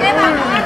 对吧？